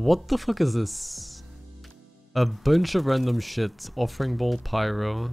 What the fuck is this? A bunch of random shit. Offering ball, pyro.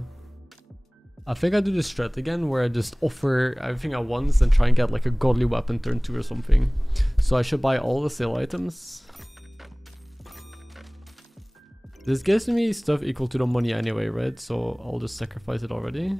I think I do the strat again where I just offer everything at once and try and get like a godly weapon turn 2 or something. So I should buy all the sale items. This gives me stuff equal to the money anyway, right? So I'll just sacrifice it already.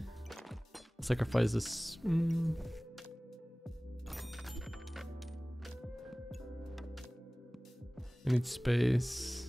Sacrifice this. Mm. I need space.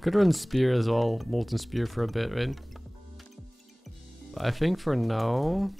Could run spear as well, molten spear for a bit, right? But I think for now,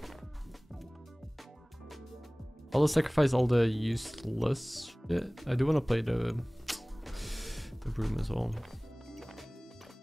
I'll sacrifice all the useless shit. I do want to play the the broom as well.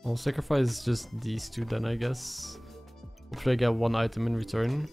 I'll sacrifice just these two then, I guess. Hopefully I get one item in return.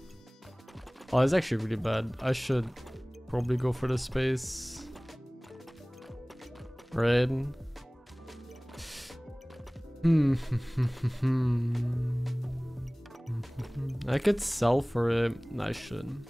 Oh, it's actually really bad. I should probably go for the space. Red. Hmm. I could sell for it. I should.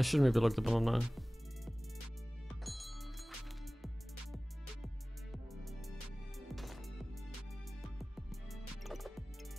I should maybe look the banana.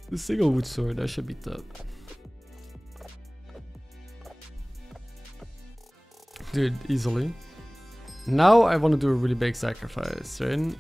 The single wood sword, I should beat that. Dude, easily. Now I want to do a really big sacrifice, right?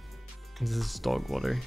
This is dog water.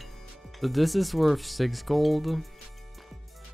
So this is worth 6 gold,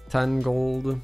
10 gold.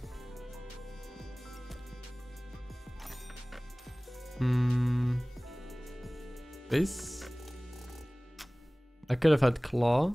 I could have had claw.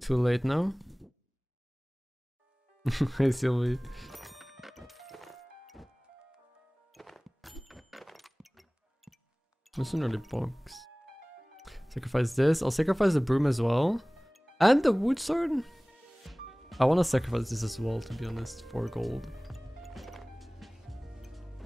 Too late now. Hey Sylvie. What's an early box? Sacrifice this. I'll sacrifice the broom as well. And the wood sword. I want to sacrifice this as well, to be honest, for gold.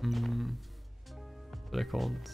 Hmm. But I can't.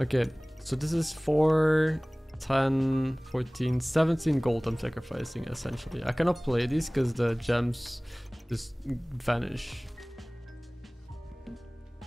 Okay, so this is 4, 10, 14, 17 gold I'm sacrificing essentially. I cannot play these because the gems just vanish.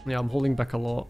Yeah, I'm holding back a lot.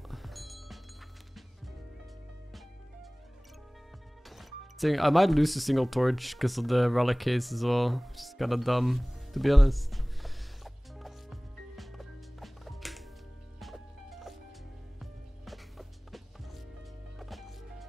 I might lose a single torch because of the relic case as well. Just kinda dumb, to be honest.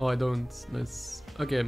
Oh, I don't. Nice. Okay.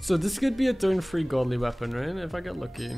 So this could be a turn free godly weapon, right? If I get lucky.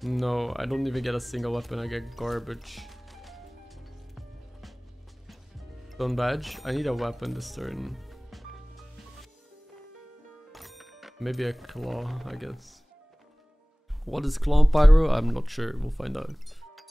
No, I don't even get a single weapon. I get garbage. Stone badge. I need a weapon this turn. Maybe a claw, I guess. What is claw pyro? I'm not sure. We'll find out.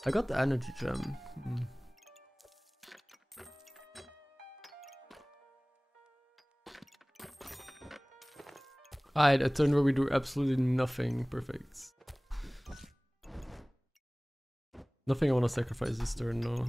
I got the energy gem. Hmm. Alright, a turn where we do absolutely nothing. Perfect. Nothing I want to sacrifice this turn, no.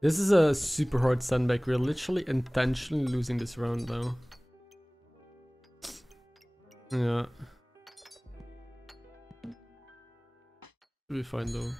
This is a super hard sandbag. We're literally intentionally losing this round now. Yeah. Should be fine though.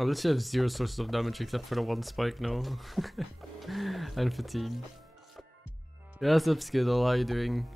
I literally have zero sources of damage except for the one spike now. and fatigue. Yes, up Skiddle, how you doing?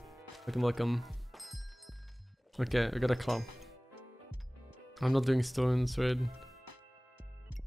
Welcome, welcome. Okay, I got a claw. I'm not doing stones, right?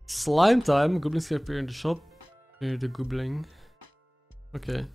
Slime time! Goblins can appear in the shop. Near the goblin. Okay.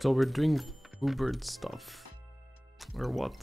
So we're doing Goobert stuff. Or what?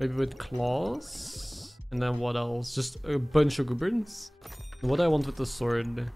Maybe with claws? And then what else? Just a bunch of goblins. What do I want with the sword?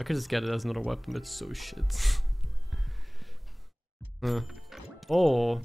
I could just get it as another weapon, but it's so shit. Huh. Oh.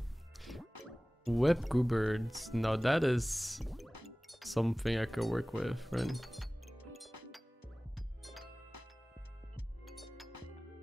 Whip gooberts. Now that is something I could work with, right?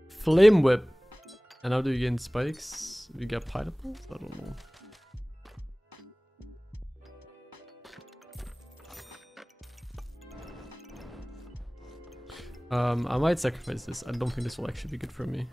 Flame whip. And how do you gain spikes? You get pineapples? I don't know. Um, I might sacrifice this. I don't think this will actually be good for me.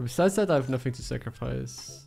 Besides that, I have nothing to sacrifice.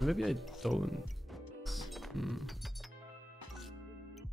Maybe I don't. Hmm.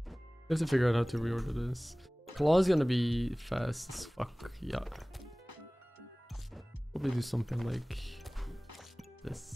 I have to figure out how to reorder this. Claw is gonna be fast as fuck. Yeah. Probably do something like this.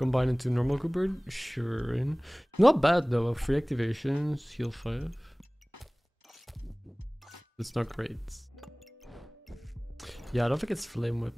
Combine into normal Goobert? Sure. Not bad though. Free activations, heal 5. It's not great. Yeah, I don't think it's Flame Whip.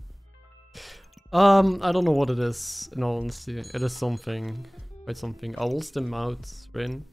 Um, I don't know what it is, in all honesty. It is something. Quite something. I will stem out, Rain.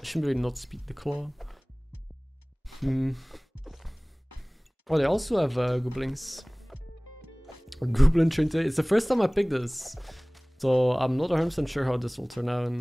I shouldn't really not speak the claw. Hmm. Oh, they also have uh, Gooblings. Goblin Trinity. It's the first time I picked this. So I'm not 100% sure how this will turn out.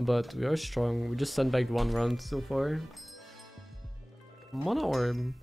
But we are strong. We just sent back one round so far. Mana Orb.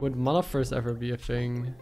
Would Mana first ever be a thing?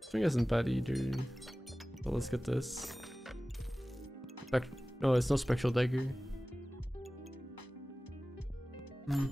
String isn't bad either. So let's get this. Spect no, it's no Spectral Dagger. Hmm.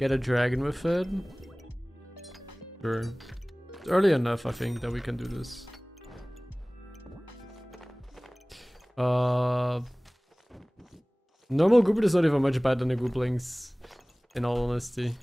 Get a dragon with it. Sure. It's early enough, I think, that we can do this. Uh, normal Goobert is not even much better than the Gooblings, in all honesty.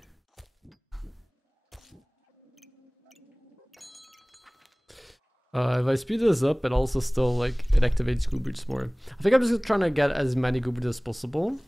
Uh, if I speed this up, it also still like it activates Gooberts more. I think I'm just trying to get as many Gooberts as possible.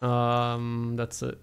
Um, that's it.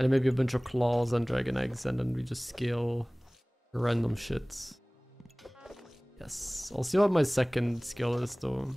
And maybe a bunch of claws and dragon eggs, and then we just scale random shits. Yes, I'll see what my second skill is though.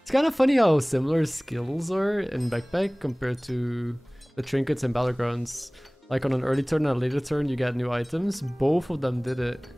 It's kind of funny how similar skills are in Backpack compared to the trinkets and Battlegrounds. Like on an early turn and a later turn you get new items. Both of them did it.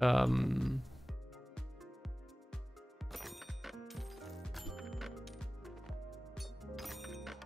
um...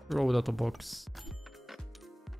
Roll without the box.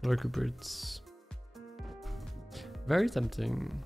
Recuperates. Very tempting.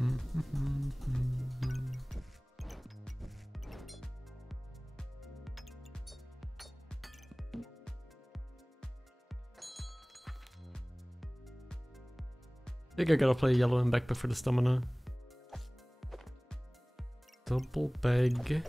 Mm-hmm. Think I gotta play yellow and back before the stamina. Double bag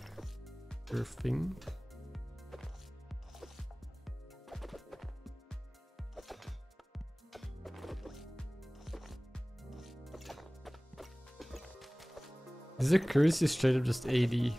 surfing. This accuracy straight up just 80.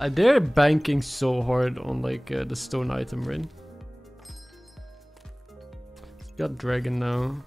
Uh, they're banking so hard on like uh, the stone item ring. Got dragon now.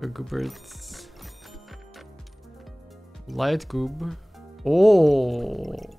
Gooberts. Light goob. Oh!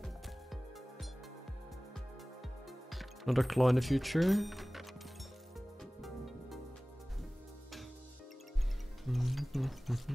Another claw in the future.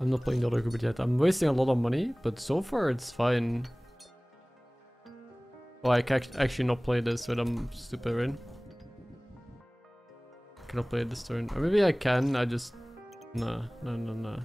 I'm not playing the other Goobert yet. I'm wasting a lot of money, but so far it's fine. Oh, I can actually not play this but I'm stupid, right? Cannot play this turn. Or maybe I can, I just... Nah, no, no, no.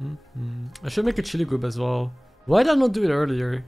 Mm -hmm. I should make a chili goob as well. Why did I not do it earlier?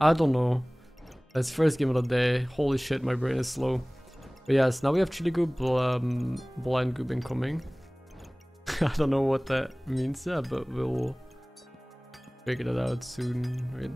I don't know. That's first game of the day. Holy shit, my brain is slow. But yes, now we have chili goob, um, blind group incoming. I don't know what that means, yeah, but we'll figure that out soon, right?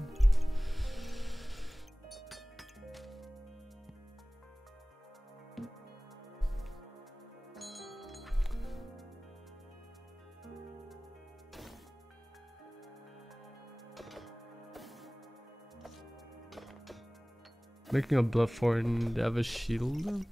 Making a Bloodthorn, they have a shield?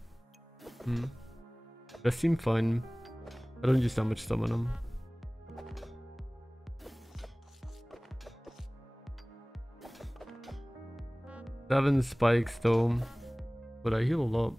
Hmm. That seems fine. I don't use that much stamina. them. Seven spikes though. But I heal a lot.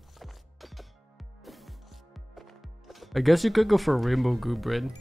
I guess you could go for Rainbow Goobert.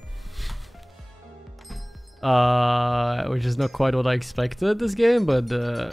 Uh, which is not quite what I expected this game, but uh,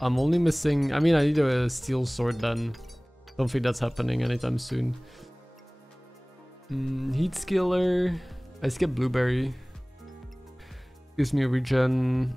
I'm only missing... I mean, I need a steel sword then. Don't think that's happening anytime soon. Mm, heat skiller. I skip blueberry. Gives me a regen.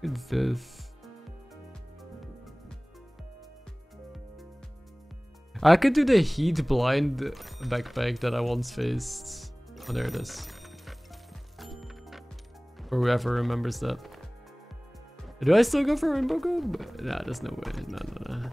What's this? I could do the heat blind backpack that I once faced. Oh, there it is. Whoever remembers that. Do I still go for Rainbow Gold? Nah, there's no way. No, no, no.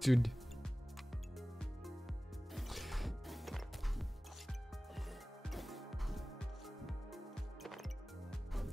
Dude.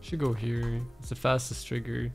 Should go here. It's the fastest trigger.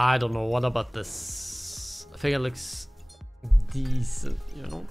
I don't know. What about this? I think it looks decent, you know?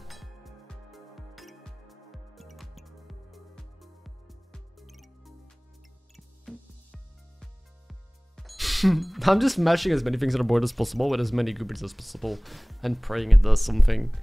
I'm just mashing as many things on the board as possible with as many goobers as possible and praying it does something.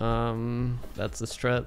Um, that's the strat.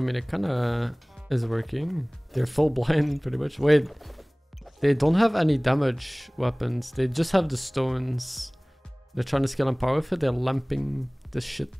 I mean, it kind of is working. They're full blind, pretty much. Wait, they don't have any damage weapons. They just have the stones. They're trying to scale on power with it. They're lamping this shit.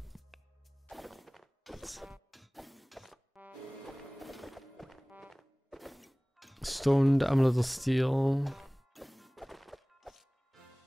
Stoned amulet of steel.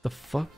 The fuck?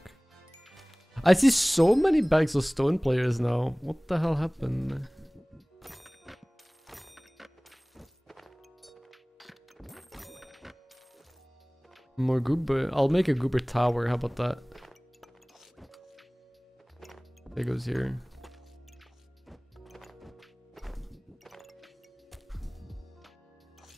I see so many bags of stone players now. What the hell happened? More goober. I'll make a goober tower. How about that? It goes here.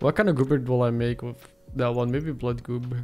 What kind of goober will I make with that one? Maybe blood goob.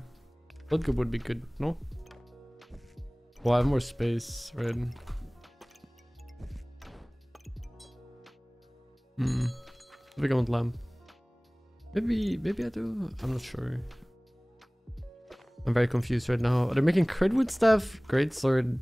Blood goob would be good, no? Well, I have more space, right? Hmm. I think lamp. Maybe, maybe I do. I'm not sure. I'm very confused right now. Are They're making Critwood stuff? great sword.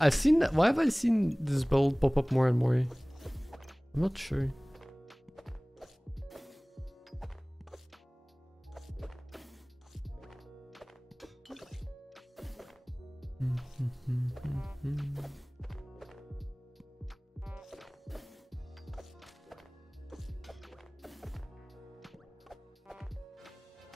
I've seen that. Why have I seen this build pop up more and more? I'm not sure.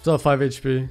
Still 5 HP.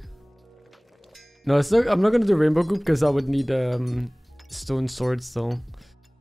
No, it's not, I'm not gonna do Rainbow Goob because I would need um, Stone Sword still.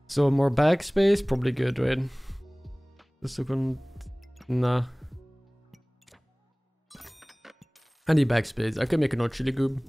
So more backspace, probably good, right? This one, nah. I need backspace. I could make another Chili Goob.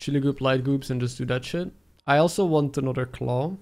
Chili Goob, Light Goobs and just do that shit. I also want another Claw.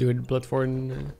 Dude, Bloodthorn.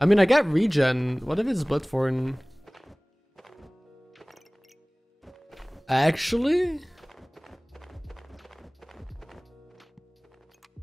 I mean, I got regen. What if it's Bloodthorn? Actually?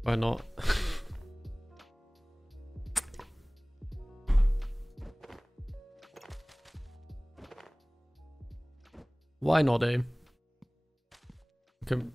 Why not? Why not, eh? Okay.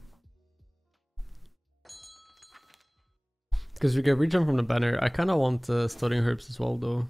Because we get regen from the banner. I kind of want uh, studying herbs as well, though.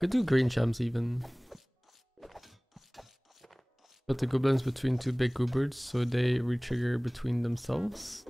Could do green gems even. Put the goblins between two big goobers so they retrigger between themselves.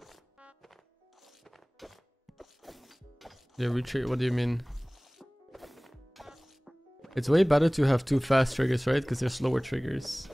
Yeah, retrigger. What do you mean? It's way better to have two fast triggers, right? Because they're slower triggers.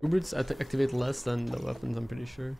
Goobers activate less than the weapons, I'm pretty sure.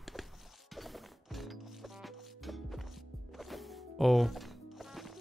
Oh.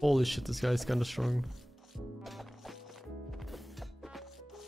Holy shit, this guy is kinda strong.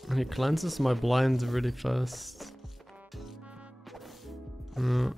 And he cleanses my blind really fast. Mm.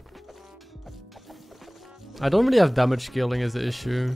I don't really have damage scaling as an issue.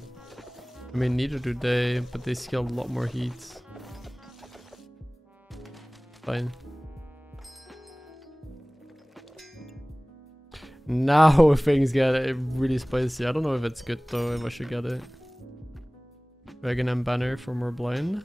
I mean, neither do they, but they scale a lot more heat. Fine. Now things get really spicy. I don't know if it's good though, if I should get it. And Banner for more blind.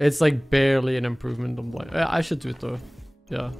It's like barely an improvement on blind. I should do it though. Yeah.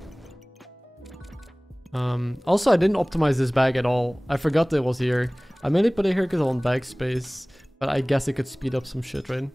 Um, also, I didn't optimize this bag at all. I forgot that it was here. I mainly put it here because I want bag space. But I guess it could speed up some shit, right?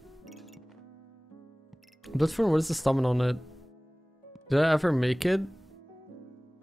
Bloodthorn, what is the stamina on it? Did I ever make it?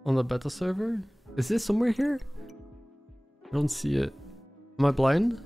On the beta server? Is this somewhere here? I don't see it. Am I blind?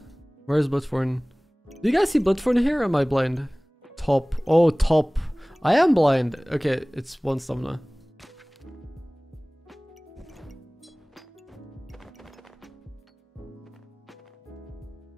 Where is Bloodthorn? Do you guys see Bloodthorn here am I blind? Top. Oh, top. I am blind. Okay, it's one stamina.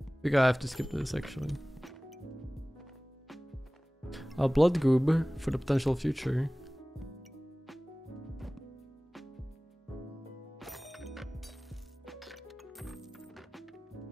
I think I have to skip this actually. A blood goob for the potential future.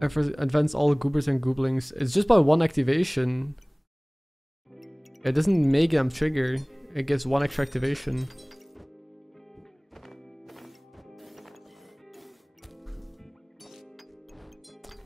Uh, advance all goobers and gooblings. It's just by one activation. It doesn't make them trigger. It gets one extra activation.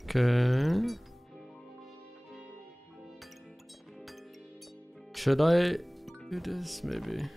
Okay. Should I do this? Maybe.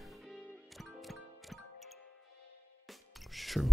Sure.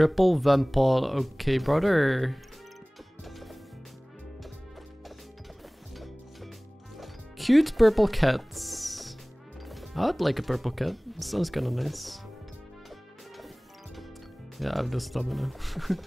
Triple Vempal. Okay, brother. Cute purple cats. I'd like a purple cat. Sounds kind of nice. Yeah, I have the stamina.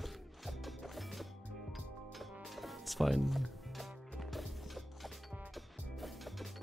it's fine.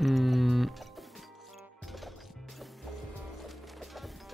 Mm.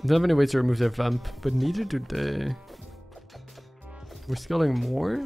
Don't have any way to remove their vamp, but neither do they. We're scaling more?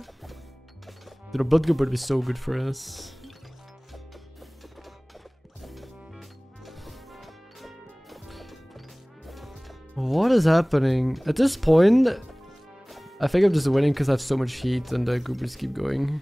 The blood goob would be so good for us. What is happening? At this point, I think I'm just winning because I have so much heat and the goobers keep going.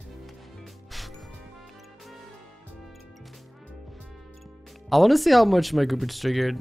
I want to see how much my goobers triggered.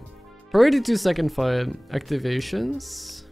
32 second fight activations.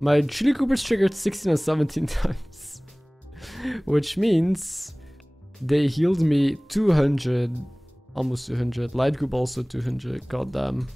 My chili goobers triggered 16 or 17 times. Which means they healed me 200. Almost 200. Light goob also 200. God damn.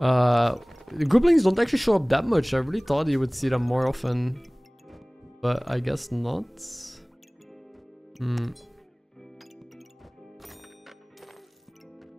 Uh, the Gooblings don't actually show up that much. I really thought you would see them more often. But I guess not. Hmm.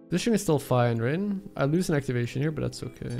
Position is still fine, right? I lose an activation here, but that's okay.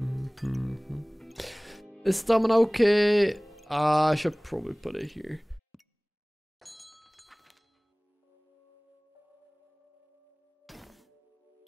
Mm -hmm. Is stamina okay? Uh, I should probably put it here.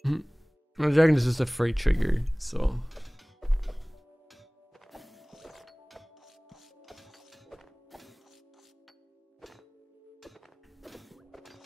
Mm -hmm. Dragon is just a free trigger, so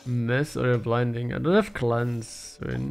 Miss or blinding? I don't have cleanse, right?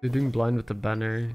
They're doing blind with the banner.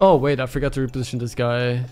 Oh wait, I forgot to reposition this guy.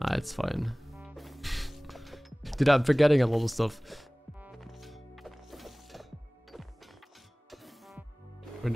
Ah, it's fine. Dude, I'm forgetting a lot of stuff.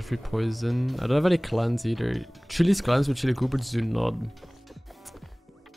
free poison. I don't have any cleanse either. Chili's cleanse with chili goobers do not.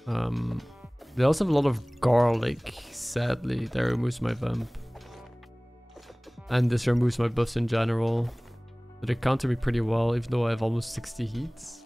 Um, they also have a lot of garlic, sadly. That removes my vamp. And this removes my buffs in general. So they counter me pretty well, even though I have almost 60 heats.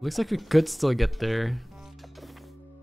Looks like we could still get there.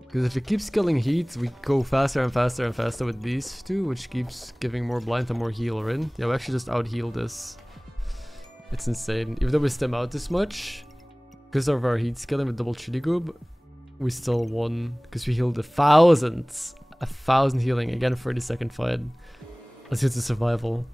Because if we keep skilling heat, we go faster and faster and faster with these two, which keeps giving more blind and more heal, in. Yeah, we actually just out-heal this. It's insane. Even though we stem out this much, because of our heat scaling with double chili goob, we still won because we healed a thousand. a thousand healing again 30 second fight. Let's get the survival.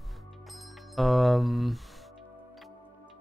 Um,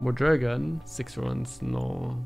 more dragon, six runs, no.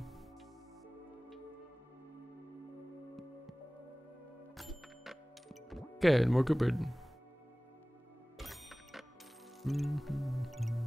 Okay, more Goobert. Mm -hmm.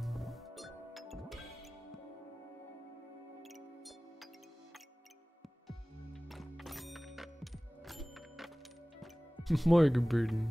Morgenburden.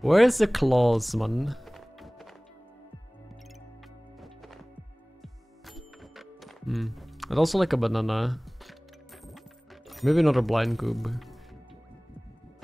Where's the claws, man? Hmm. I'd also like a banana. Maybe not a blind goob.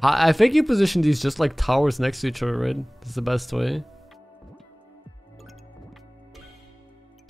I, I think you position these just like towers next to each other, right? That's the best way.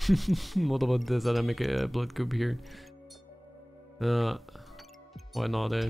what about this? I don't make a blood goob here. Uh, why not, eh?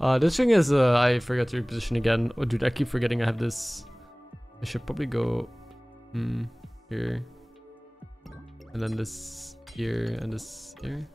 Uh, this thing is, uh, I forgot to reposition again. Oh, dude, I keep forgetting I have this. I should probably go, hmm, here. And then this here and this here.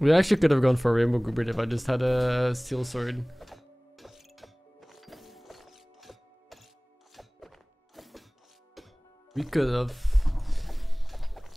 We actually could have gone for a Rainbow Goobert if I just had a Steel Sword. Could have.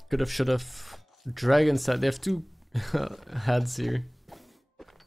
Could have, should have. Dragon set. They have two heads here.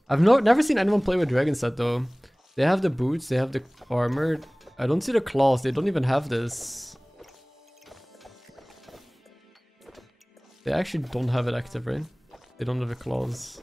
I've no, never seen anyone play with Dragon set though. They have the boots, they have the armor. I don't see the claws, they don't even have this. They actually don't have it active, right? They don't have the claws.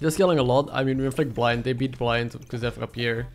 Just yelling a lot. I mean, Reflect Blind, they beat Blind because they have Rapier.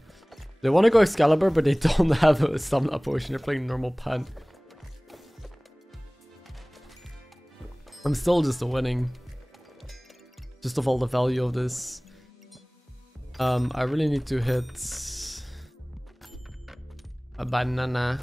They want to go Excalibur, but they don't have a stamina potion. They're playing normal pan. I'm still just a winning. Just of all the value of this. Um, I really need to hit a banana.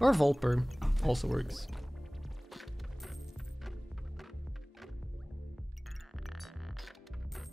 Or Volper. Also works.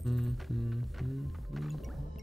Mm -hmm, mm -hmm.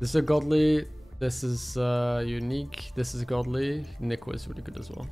This is a godly. This is uh, unique. This is godly. Nick was really good as well.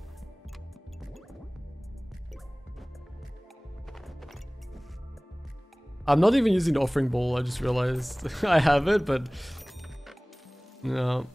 I'm not even using the offering ball. I just realized I have it, but no.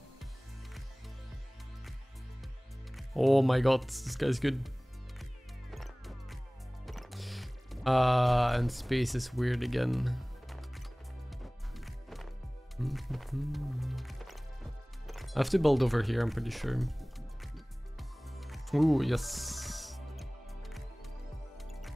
Oh my god, this guy's good. Uh, and space is weird again. I have to build over here, I'm pretty sure. Ooh, yes.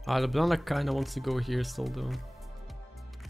Ah, the banana kinda wants to go here still though.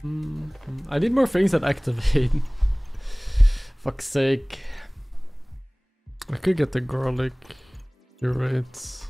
Mm -hmm. I need more things that activate. Fuck's sake. I could get the garlic. You're right.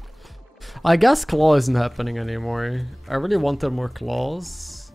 I guess claw isn't happening anymore. I really wanted more claws.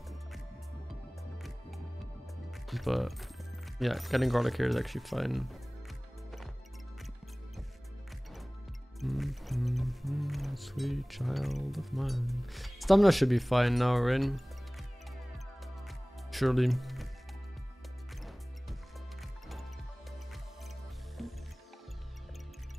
But yeah, getting garlic here is actually fine. Mm -hmm, sweet child of mine. Stamina should be fine now, Rin. Surely.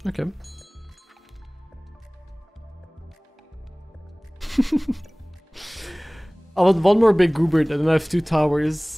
Okay. I want one more big Goobert and then I have two towers.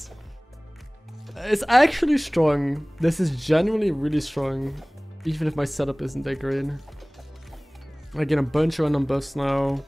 It's actually strong. This is genuinely really strong. Even if my setup isn't that great. I get a bunch of random buffs now.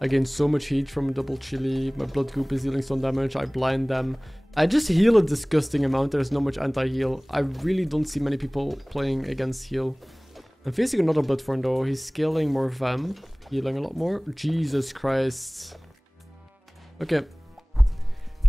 I gain so much heat from double chili. My blood goob is dealing some damage. I blind them. I just heal a disgusting amount. There's not much anti-heal. I really don't see many people playing against heal. I'm facing another Bloodthorn though. He's scaling more vamp. Healing a lot more. Jesus Christ. Okay.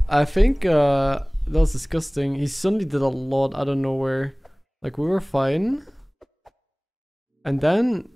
I think uh, that was disgusting. He suddenly did a lot out of nowhere. Like, we were fine. And then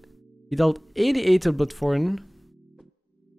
he dealt 88 to Bloodthorn.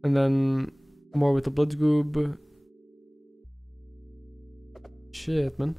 And then more with the Blood Goob. Shit, man.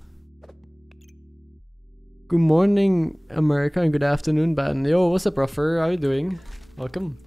Good morning, America, and good afternoon, Ben. Yo, what's up, Ruffer? How you doing? Welcome.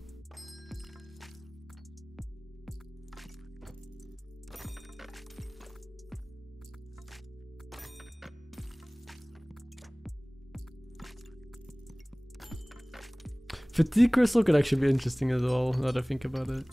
Fatigue Crystal could actually be interesting as well, now that I think about it.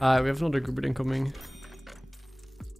Ah, we have another group incoming.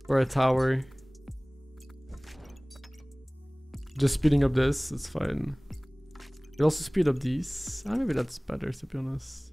Or a tower. Just speeding up this, it's fine. We also speed up these. Ah, maybe that's better to be honest.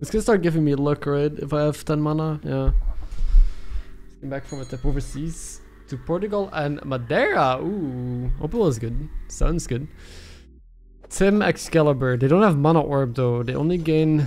It's gonna start giving me luck, right? If I have 10 mana, yeah. Came back from a trip overseas to Portugal and Madeira. Ooh, Opal is good. Sounds good. Tim Excalibur. They don't have mana orb though. They only gain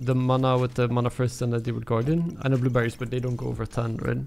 the mana with the mana first and the deal with Guardian and the blueberries, but they don't go over 10, right?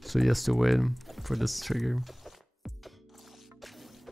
So he has to wait for this trigger.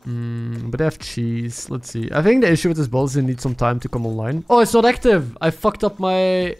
Mm, but they have cheese. Let's see. I think the issue with this build is it needs some time to come online. Oh, it's not active. I fucked up my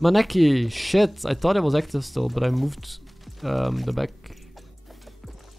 Maneki. Shit. I thought it was active still, but I moved um, the back.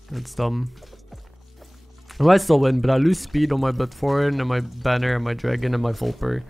That's dumb. I might still win, but I lose speed on my Bloodthorn and my Banner and my Dragon and my Volper.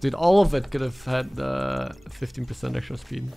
Dude, all of it could have had 15% uh, extra speed.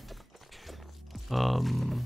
Um,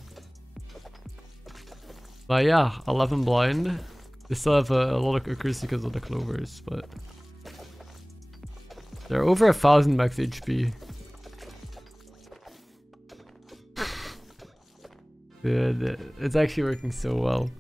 but yeah, 11 blind. They still have a, a lot of accuracy because of the clovers, but they're over a thousand max HP. Dude, it's actually working so well.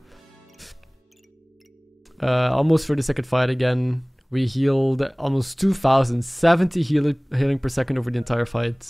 Uh, almost for the second fight again. We healed almost 2070 healing, healing per second over the entire fight.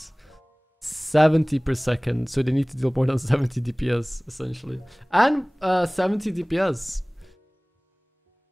70 per second. So they need to deal more than 70 DPS, essentially. And uh, 70 DPS.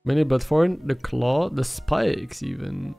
Many Bloodthorn, the Claw, the Spikes even.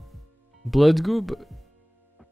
Blood Goob.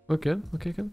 Okay, okay, okay.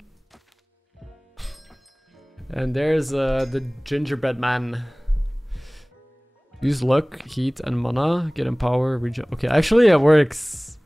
And there's uh, the Gingerbread Man. Use luck, heat, and mana. Get empower, regen. Okay, actually it works.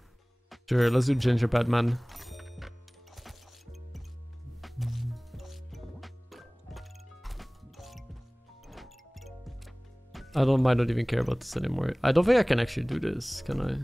Sure, let's do Gingerbread Man. I don't might not even care about this anymore. I don't think I can actually do this, can I?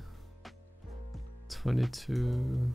22.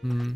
Hmm.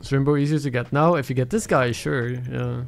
Is Rainbow easier to get now? If you get this guy, sure, yeah.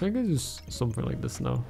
I think I do something like this now.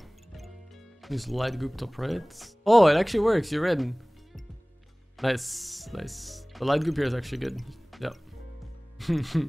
Use light goob top right. Oh, it actually works, you're in. Nice, nice. The light goob here is actually good. Yep.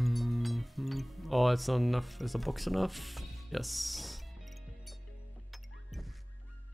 Mm -hmm. Oh, it's not enough. Is the box enough? Yes.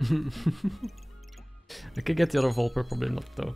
I could get the other Volper, probably not though.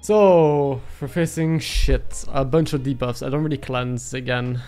So, for facing shit, a bunch of debuffs. I don't really cleanse again.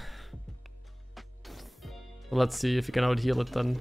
let's see if you can out heal it then.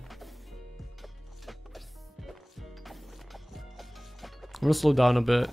I'm gonna slow down a bit.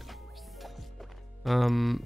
Um,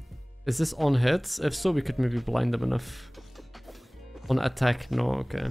is this on hits? If so, we could maybe blind them enough. On attack? No, okay.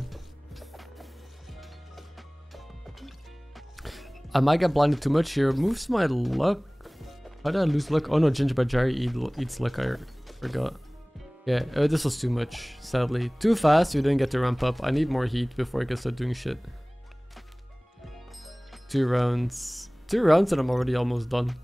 I might get blinded too much here. Moves my luck. How did I lose luck? Oh no, Gingerbread Jerry eat, eats luck. I forgot. Yeah, oh, this was too much, sadly. Too fast, we didn't get to ramp up. I need more heat before I can start doing shit. Two rounds. Two rounds and I'm already almost done.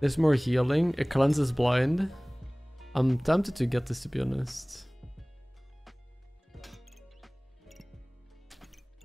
There's more healing. It cleanses blind. I'm tempted to get this to be honest.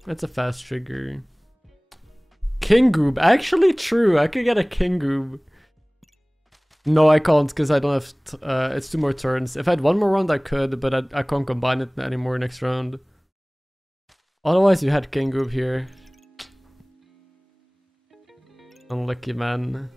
That's a fast trigger. King Goob. Actually true. I could get a King Goob. No, I can't because I don't have... Uh, it's two more turns. If I had one more round, I could, but I, I can't combine it anymore next round. Otherwise, you had King Goob here. Unlucky, man.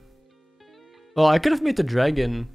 Oh, I could have made the dragon.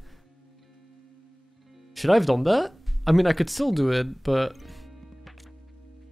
Should I have done that? I mean, I could still do it, but...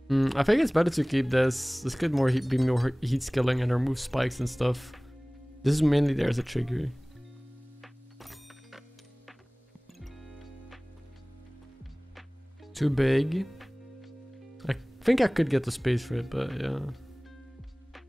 Mm, I think it's better to keep this. This could more be more heat skilling and remove spikes and stuff. This is mainly there as a trigger. Too big. I think I could get the space for it, but yeah.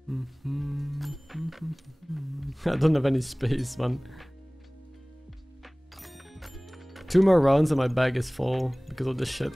Mm -hmm. I don't have any space, man. Two more rounds and my bag is full because of this shit.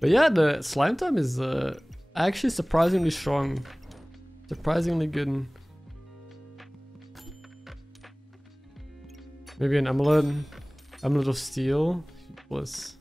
But yeah, the slime time is uh, actually surprisingly strong. Surprisingly good. Maybe an amulet. Amulet of steel. Plus.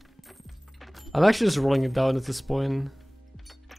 I'm actually just rolling it down at this point.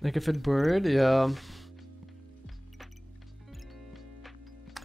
Like if it bird, yeah.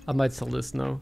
I might sell this now.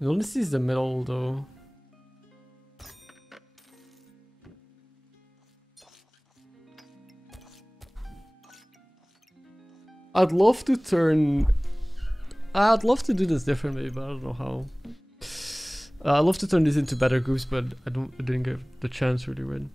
It only sees the middle though. I'd love to turn... I'd love to do this differently, but I don't know how. Uh, I'd love to turn these into better groups, but I don't. I didn't get the chance really win.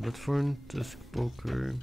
Bloodthorn, Dusk Poker.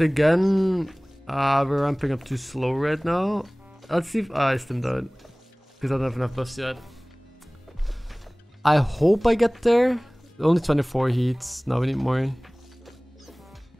Again, uh, we're ramping up too slow right now. Let's see if I stim out. Because I don't have enough buffs yet. I hope I get there. Only 24 heats. Now we need more.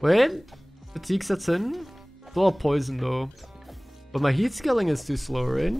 Wait. Fatigue sets in. Lot of poison though. But my heat scaling is too slow, right?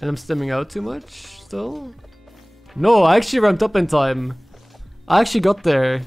And I'm stemming out too much still. No, I actually ramped up in time. I actually got there.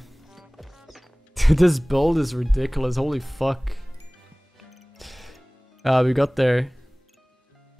this build is ridiculous. Holy fuck. Uh, we got there.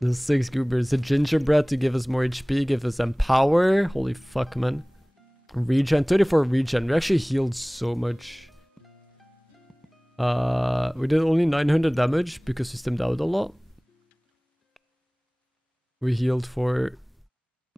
the six gooberts. The gingerbread to give us more HP, give us empower. Holy fuck, man. Regen, 34 regen. We actually healed so much. Uh, we did only 900 damage because we stemmed out a lot. We healed for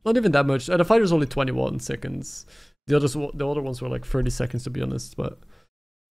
not even that much. Uh, the fight was only 21 seconds. The others, the other ones were like 30 seconds to be honest, but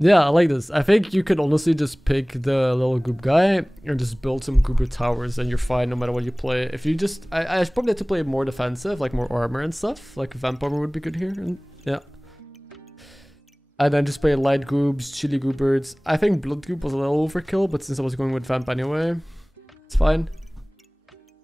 yeah, I like this. I think you could honestly just pick the little group guy and just build some Goobert towers and you're fine no matter what you play. If you just... I, I probably have to play more defensive, like more armor and stuff. Like Vamp Armor would be good here. And Yeah. And then just play light goobs, chili goobers. I think blood goob was a little overkill, but since I was going with vamp anyway, it's fine.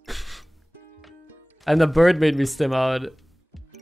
and the bird made me stim out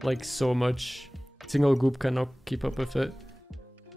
like so much. Single goob cannot keep up with it.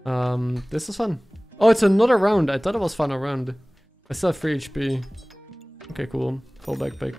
Um, this is fun. Oh, it's another round. I thought it was final round. I still have 3 HP. Okay, cool. Full backpack.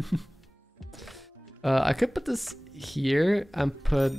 uh, I could put this here and put...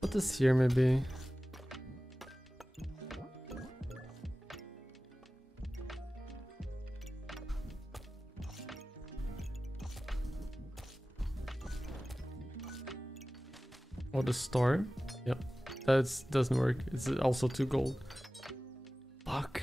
Put this here maybe. The star. Yep. That doesn't work. It's also two gold. Fuck.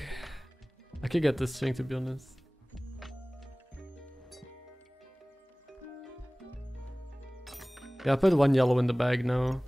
I could get this thing to be honest. Yeah, I put one yellow in the bag now.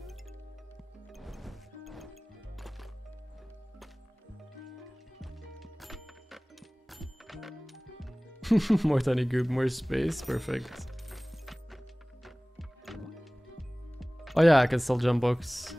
more tiny group, more space, perfect. Oh yeah, I can still jump books.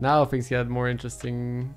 Now things get more interesting.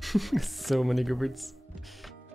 so many Gooberts.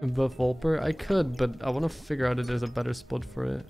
Above Wolper? I could, but I want to figure out if there's a better spot for it.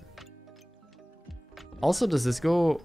Also, does this go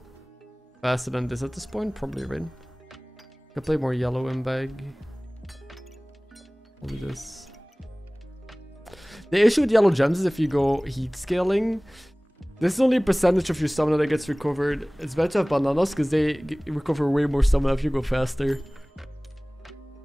faster than this at this point? Probably, right? Could play more yellow in bag. Probably this. The issue with yellow gems is if you go heat scaling, this is only a percentage of your stamina that gets recovered. It's better to have bananas because they recover way more stamina if you go faster.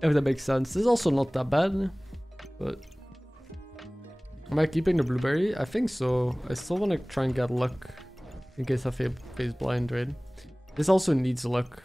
If that makes sense. This is also not that bad, but... Am I keeping the blueberry? I think so. I still want to try and get luck in case I face blind, right? This also needs luck,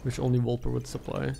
which only Wolper would supply.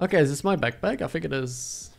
Okay, is this my backpack? I think it is.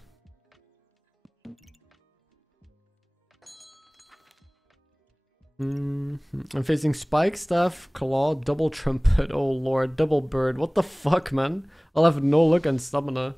Mm -hmm. I'm facing Spike, Staff, Claw, Double Trumpet, oh lord, Double Bird. What the fuck, man? I'll have no luck and stamina.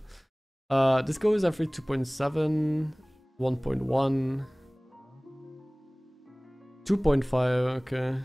Uh, this goes every 2.7, 1.1, 2.5, okay.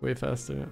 Way faster.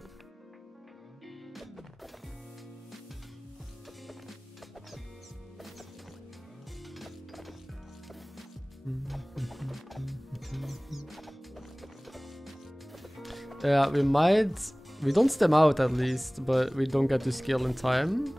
Yeah, we might... We don't stem out at least, but we don't get to scale in time.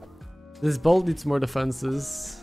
This build needs more defenses.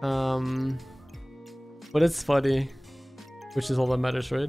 Um, but it's funny, which is all that matters, right?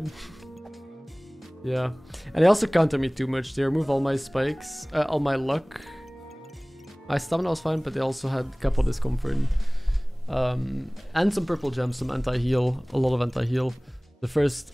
yeah, and they also counter me too much. They remove all my spikes, uh, all my luck. My stamina was fine, but they also had a couple discomfort. Um, and some purple gems, some anti-heal, a lot of anti-heal. The first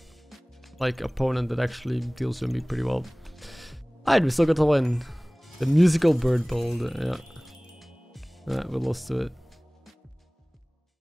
like opponent that actually deals with me pretty well. Alright, we still got to win. The musical bird build, yeah. Yeah, we lost to it.